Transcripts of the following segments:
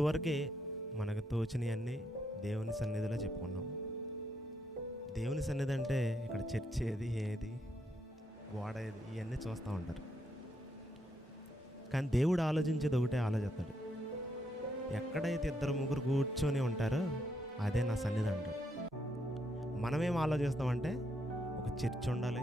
వరకే మనకు తోచినవన్నీ దేవుని సన్నిధిలో చెప్పుకున్నాం. దేవుని సన్నిధి అంటే ఇక్కడ చర్చ్ ఏది ఏది గోడ ఏది ఇవన్నీ చూస్తూ ఉంటారు. కానీ దేవుడు ఆలోచించేది ఒకటే ఆలోచిస్తాడు. ఎక్కడైతే ఇద్దరు ముగ్గురు కూర్చొని ఉంటారో అదే నా సన్నిధి అంటాడు. మనమేం ఆలోచిస్తామంటే ఒక చర్చ్ ఉండాలి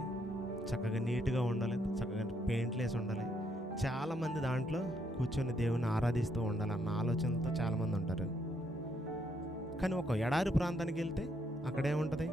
చక్కగా నీట్గా ఉండాలి చక్కగా పెయింట్లు వేసి ఉండాలి చాలామంది దాంట్లో కూర్చొని దేవుని ఆరాధిస్తూ ఉండాలన్న ఆలోచనతో చాలామంది ఉంటారు. కానీ ఒక ఎడారి ప్రాంతానికి వెళ్తే అక్కడేముంటుంది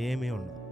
ఏమీ ఉండదు.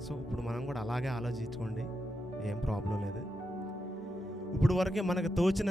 సో ఇప్పుడు మనం కూడా అలాగే ఆలోచించుకోండి ఏం ప్రాబ్లం లేదు. ఇప్పుడు వరకే మనకు తోచిన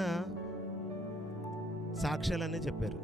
సాక్ష్యాలన్నీ చెప్పారు.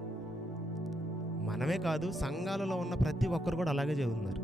మనమే కాదు సంఘాలలో ఉన్న ప్రతి ఒక్కరు కూడా అలాగే చదువుతున్నారు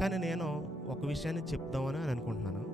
కానీ నేను ఒక విషయాన్ని చెప్దామని అని అనుకుంటున్నాను.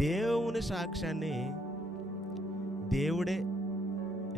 దేవుని సాక్ష్యాన్ని దేవుడే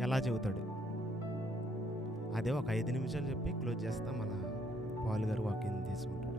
ఎలా చెబుతాడు? అదే ఒక ఐదు నిమిషాలు చెప్పి క్లోజ్ చేస్తా మన పాలు గారు వాక్యం తీసుకుంటాడు.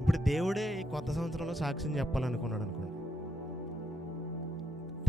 ఇప్పుడు దేవుడే ఈ కొత్త సంవత్సరంలో సాక్ష్యం చెప్పాలనుకున్నాడు అనుకోండి.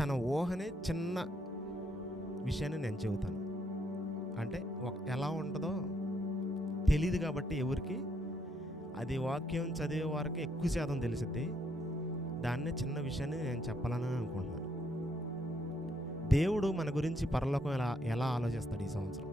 తన ఊహని చిన్న విషయాన్ని నేను చెబుతాను. అంటే ఒక ఎలా ఉంటుందో తెలియదు కాబట్టి ఎవరికి అది వాక్యం చదివే వారికి ఎక్కువ శాతం తెలిసిద్ది. దాన్నే చిన్న విషయాన్ని నేను చెప్పాలని అనుకుంటున్నాను. దేవుడు మన గురించి పరలోకం ఎలా ఎలా ఆలోచిస్తాడు ఈ సంవత్సరం?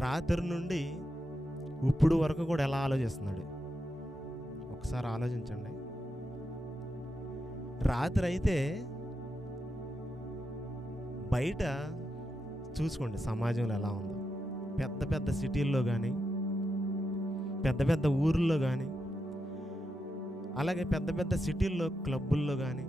రాత్రి నుండి ఇప్పుడు వరకు కూడా ఎలా ఆలోచిస్తున్నాడు? ఒకసారి ఆలోచించండి. రాత్రి అయితే బయట చూసుకోండి సమాజంలో ఎలా ఉందో. పెద్ద పెద్ద సిటీల్లో కానీ పెద్ద పెద్ద ఊర్లో కానీ అలాగే పెద్ద పెద్ద సిటీల్లో క్లబ్బుల్లో కానీ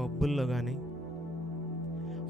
పబ్బుల్లో కానీ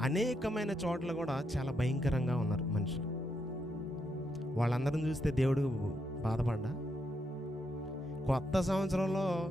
అనేకమైన చోట్ల కూడా చాలా భయంకరంగా ఉన్నారు మనుషులు. వాళ్ళందరం చూస్తే దేవుడు బాధపడ్డా? కొత్త సంవత్సరంలో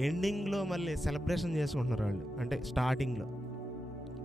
ఎండింగ్లో మళ్ళీ సెలబ్రేషన్ చేసుకుంటున్నారు వాళ్ళు. అంటే స్టార్టింగ్లో.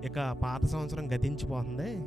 ఇక పాత సంవత్సరం గతించిపోతుంది.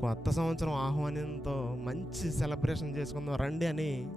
కొత్త సంవత్సరం ఆహ్వానంతో మంచి సెలబ్రేషన్ చేసుకుందాం రండి అని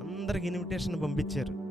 అందరికి ఇన్విటేషన్ పంపించారు.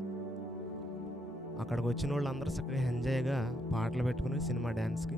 అక్కడికి వచ్చిన వాళ్ళు అందరూ చక్కగా ఎంజాయ్గా పాటలు పెట్టుకుని సినిమా డ్యాన్స్కి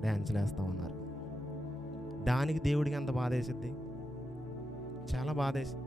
డ్యాన్స్లు వేస్తూ ఉన్నారు. దానికి దేవుడికి అంత బాధ వేసిద్ది? చాలా బాధ వేసిద్ది.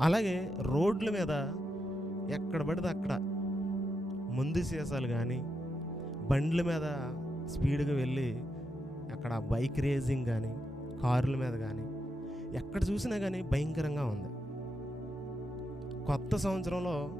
అలాగే రోడ్ల మీద ఎక్కడ పడితే అక్కడ ముందు సీసాలు కానీ బండ్ల మీద స్పీడ్గా వెళ్ళి అక్కడ బైక్ రేసింగ్ కానీ కార్ల మీద కానీ ఎక్కడ చూసినా కానీ భయంకరంగా ఉంది. కొత్త సంవత్సరంలో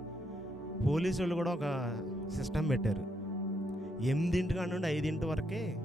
పోలీసు వాళ్ళు కూడా ఒక సిస్టమ్ పెట్టారు. ఎనిమిదింటి కాడ నుండి ఐదింటి వరకే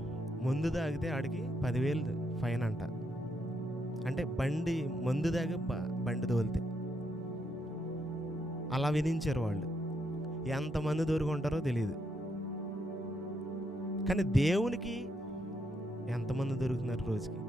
ముందు తాగితే ఆడికి పదివేలు ఫైన్ అంట. అంటే బండి మందు దాగి బండి తోలితే. అలా విధించారు వాళ్ళు. ఎంతమంది దొరుకుంటారో తెలియదు కానీ దేవునికి ఎంతమంది దొరుకుతున్నారు రోజుకి?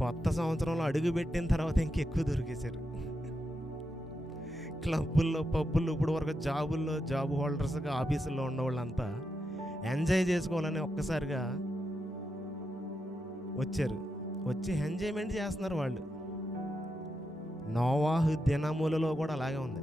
కొత్త సంవత్సరంలో అడుగుపెట్టిన తర్వాత ఇంకెక్కువ దొరికేశారు. క్లబ్బుల్లో పబ్బుల్లో ఇప్పుడు వరకు జాబుల్లో జాబ్ హోల్డర్స్గా ఆఫీసుల్లో ఉన్న వాళ్ళంతా ఎంజాయ్ చేసుకోవాలని ఒక్కసారిగా వచ్చారు. వచ్చి ఎంజాయ్మెంట్ చేస్తున్నారు వాళ్ళు. నోవాహు దినములలో కూడా అలాగే ఉంది.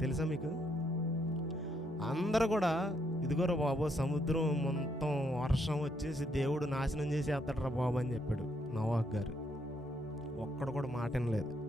తెలుసా మీకు? అందరూ కూడా ఇదిగోరా బాబు సముద్రం మొత్తం వర్షం వచ్చేసి దేవుడు నాశనం చేసేస్తాడరా బాబు అని చెప్పాడు నవాహ్ గారు. ఒక్కడు కూడా మాట వినలేదు.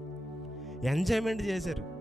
ఎంజాయ్మెంట్ చేశారు.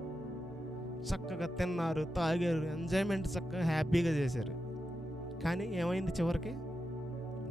చక్కగా తిన్నారు తాగారు ఎంజాయ్మెంట్ చక్కగా హ్యాపీగా చేశారు. కానీ ఏమైంది చివరికి?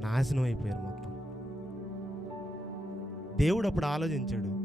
నాశనం అయిపోయారు మొత్తం. దేవుడు అప్పుడు ఆలోచించాడు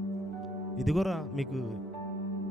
ఇదిగోరా మీకు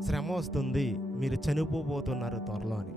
శ్రమ వస్తుంది మీరు చనిపోబోతున్నారు త్వరలో అని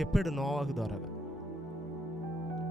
చెప్పాడు నోవాకు ద్వారా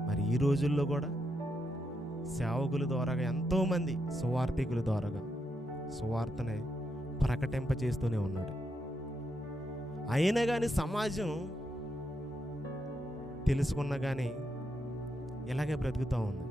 మరి ఈ రోజుల్లో కూడా సేవకుల ద్వారాగా ఎంతోమంది సువార్థికుల ద్వారాగా సువార్తనే ప్రకటింప చేస్తూనే ఉన్నాడు. అయినా కానీ సమాజం తెలుసుకున్నా కానీ ఇలాగే బ్రతుకుతూ ఉంది.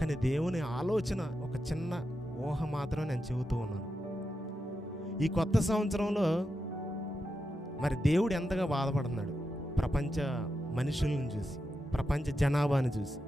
కానీ దేవుని ఆలోచన ఒక చిన్న ఊహ మాత్రం నేను చెబుతూ ఉన్నాను. ఈ కొత్త సంవత్సరంలో మరి దేవుడు ఎంతగా బాధపడుతున్నాడు? ప్రపంచ మనుషులను చూసి ప్రపంచ జనాభాని చూసి.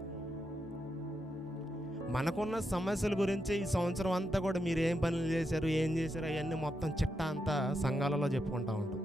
మనకున్న సమస్యల గురించి ఈ సంవత్సరం అంతా కూడా మీరు ఏం పనులు చేశారు ఏం చేశారు అవన్నీ మొత్తం చిట్టా అంతా సంఘాలలో చెప్పుకుంటూ ఉంటాం.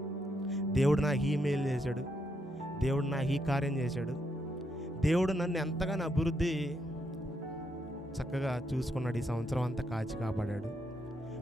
దేవుడు నాకు ఈమెయిల్ చేశాడు. దేవుడు నాకు ఈ కార్యం చేశాడు. దేవుడు నన్ను ఎంతగానో అభివృద్ధి చక్కగా చూసుకున్నాడు. ఈ సంవత్సరం అంతా కాచి కాపాడాడు.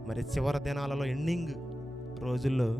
మరి చివరి దినాలలో ఎండింగ్ రోజుల్లో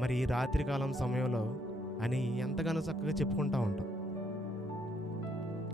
మరి ఈ రాత్రికాలం సమయంలో అని ఎంతగానో చక్కగా చెప్పుకుంటూ ఉంటాం.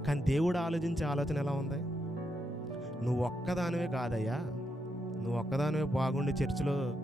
కానీ దేవుడు ఆలోచించే ఆలోచన ఎలా ఉంది? నువ్వు ఒక్కదానివే కాదయ్యా. నువ్వు ఒక్కదానివే బాగుండి చర్చిలో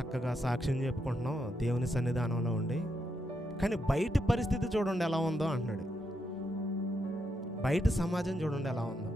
చక్కగా సాక్ష్యం చెప్పుకుంటున్నావు దేవుని సన్నిధానంలో ఉండి. కానీ బయట పరిస్థితి చూడండి ఎలా ఉందో అంటున్నాడు. బయట సమాజం చూడండి ఎలా ఉందో.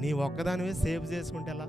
నీ ఒక్కదానివే సేవ్ చేసుకుంటే ఎలా?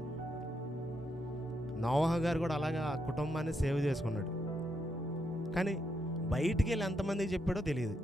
నోవహ గారు కూడా అలాగా ఆ కుటుంబాన్ని సేవ్ చేసుకున్నాడు. కానీ బయటికి వెళ్ళి ఎంతమందికి చెప్పాడో తెలియదు.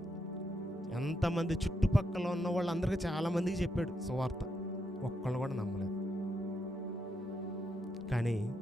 ఎంతమంది చుట్టుపక్కల ఉన్న వాళ్ళందరికీ చాలామందికి చెప్పాడు సువార్త. ఒక్కళ్ళు కూడా నమ్మలేదు. కానీ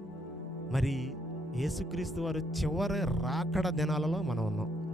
మరి యేసుక్రీస్తు వారు చివరి రాకడ దినాలలో మనం ఉన్నాం.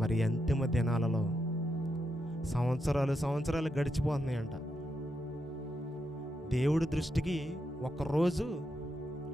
మరి అంతిమ దినాలలో సంవత్సరాలు సంవత్సరాలు గడిచిపోతున్నాయంట. దేవుడి దృష్టికి ఒక రోజు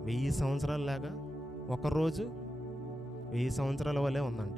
వెయ్యి సంవత్సరాలు లాగా ఒకరోజు వెయ్యి సంవత్సరాల వలె ఉందంట.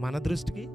మన దృష్టికి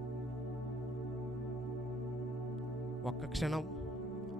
ఒక్క క్షణం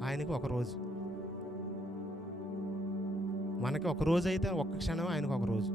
ఆయనకి ఒక రోజు. మనకి ఒక రోజు అయితే ఒక్క క్షణం ఆయనకు ఒక రోజు.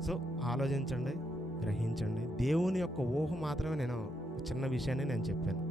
సో ఆలోచించండి గ్రహించండి. దేవుని యొక్క ఊహ మాత్రమే నేను చిన్న విషయాన్ని నేను చెప్పాను.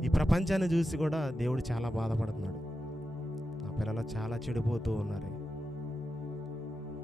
ఈ ప్రపంచాన్ని చూసి కూడా దేవుడు చాలా బాధపడుతున్నాడు. నా పిల్లలు చాలా చెడిపోతూ ఉన్నారు.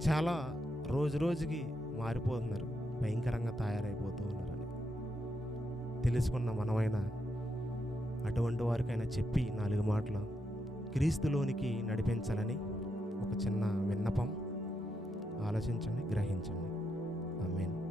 చాలా రోజు రోజుకి మారిపోతున్నారు. భయంకరంగా తయారైపోతూ ఉన్నారు. తెలుసుకున్న మనమైనా అటువంటి వారికైనా చెప్పి నాలుగు మాటలు క్రీస్తులోనికి నడిపించాలని ఒక చిన్న విన్నపం ఆలోచించండి గ్రహించండి. ఆమేన్.